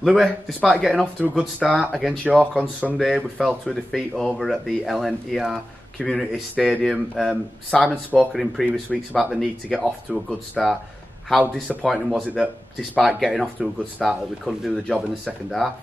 Louis, despite getting off to a good start against York on Sunday, we fell to a defeat over at the LNER Community Stadium. Um, Simon's spoken in previous weeks about the need to get off to a good start. How disappointing was it that, despite getting off to a good start, that we couldn't do the job in the second half?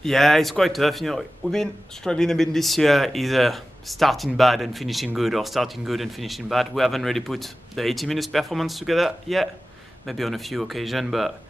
Yeah, it's quite tough. You know, we've been struggling a bit this year, either starting bad and finishing good, or starting good and finishing bad. We haven't really put the 80 minutes performance together yet. Maybe on a few occasions, but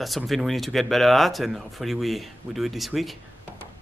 that's something we need to get better at, and hopefully we, we do it this week.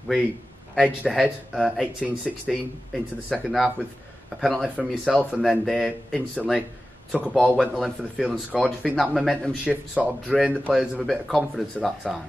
We edged ahead, uh, 18-16 into the second half with a penalty from yourself, and then they instantly took a ball, went the length of the field and scored. Do you think that momentum shift sort of drained the players of a bit of confidence at that time?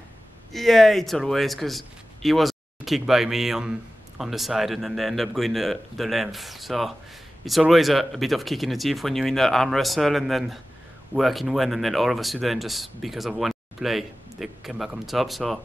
Yeah, it's always because he was kicked by me on on the side, and then they end up going the, the length. So it's always a, a bit of kick in the teeth when you're in the arm wrestle and then working when, and then all of a sudden, just because of one play, they came back on top. So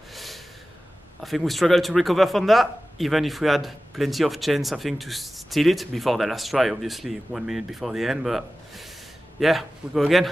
I think we struggled to recover from that, even if we had plenty of chance, I think, to steal it before the last try, obviously, one minute before the end. But yeah, we go again.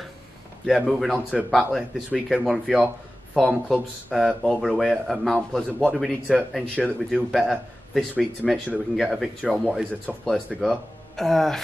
Yeah, moving on to Batley this weekend, one of your former clubs uh, over away at Mount Pleasant. What do we need to ensure that we do better this week to make sure that we can get a victory on what is a tough place to go? Uh,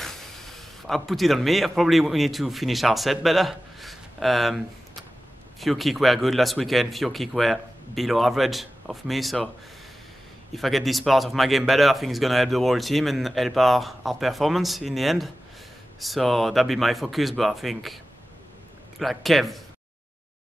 I'll put it on me. I probably we need to finish our set better. Um, few kick were good last weekend. Few kick were below average of me. So if I get this part of my game better, I think it's going to help the whole team and help our, our performance in the end. So that'd be my focus. But I think, like Kev,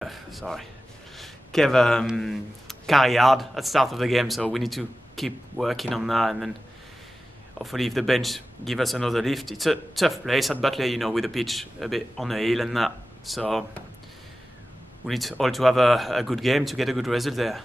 uh, sorry, Kev um, carry hard at start of the game. So we need to keep working on that and then hopefully if the bench give us another lift. It's a tough place at Batley, you know, with the pitch a bit on the hill and that. So we need all to have a, a good game to get a good result there.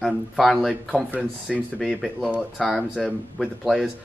And finally, confidence seems to be a bit low at times um, with the players.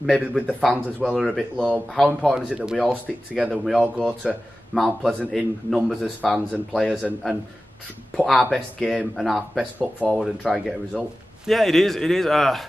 Maybe with the fans as well are a bit low. How important is it that we all stick together and we all go to Mount Pleasant in numbers as fans and players and, and tr- put our best game and our best foot forward and try and get a result? Yeah, it is. It is. Uh,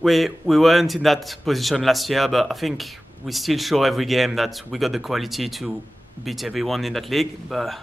we we weren't in that position last year, but I think we still show every game that we got the quality to beat everyone in that league. But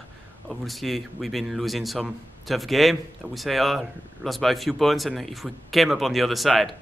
obviously, we've been losing some tough game that we say, oh, lost by a few points, and if we came up on the other side,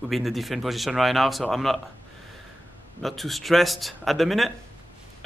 we'd be in a different position right now. So I'm not not too stressed at the minute.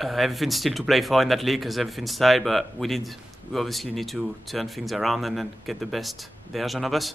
Uh, everything's still to play for in that league because everything's tight, but we need we obviously need to turn things around and then get the best version of us.